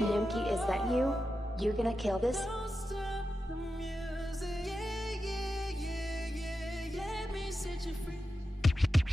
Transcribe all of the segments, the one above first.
Nimki, is that you? You gonna kill this?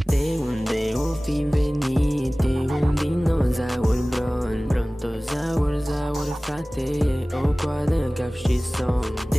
De unde o fi venit? De un dinozaur bron Brontozaur, zaur, frate O coadă, cap și somn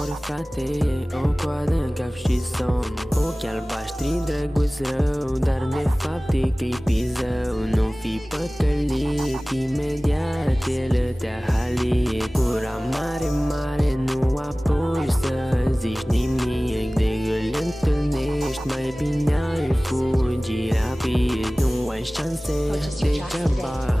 zaur, frate O coadă, cap și somn. Ochi albaștri, drăguț rău Dar de fapt e creepy zău Nu fi păcălit Imediat el te-a halit Gura mare, mare Nu apuci să zici nimic. De îl întâlnești Mai bine ai fugi rapid. Nu ai șanse degeaba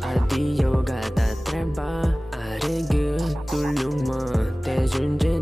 Adio, gata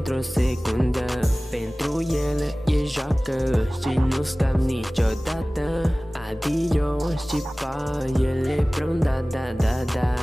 într-o secundă. Pentru el e joacă Și nu scap niciodată. Adio și pa El e pron, da, da, da, da.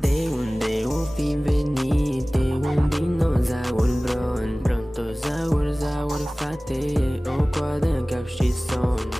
De unde o fi venit? De un dinozaur bron. Brontozaur, zaur, frate O coadă, cap și somn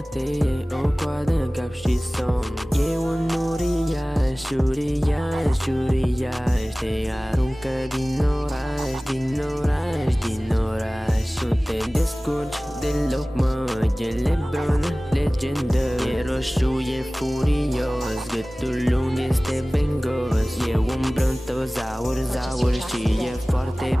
O coadă, cap și somn. E un uriaș, uriaș, uriaș. Te aruncă din oraș, din oraș, din oraș Nu te descurci deloc, mă E Lebron, legendă. E roșu, e furios Gâtul lung este bengos. E un brontozaur, zaur Și e foarte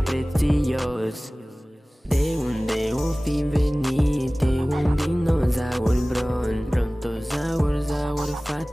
prețios. De unde o fi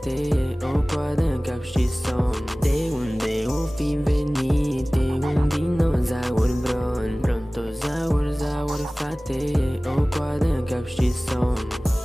zaur, frate O coadă, cap și somn. De unde o fi venit? De un dinozaur bron. Brontozaur, zaur, frate O coadă, cap și somn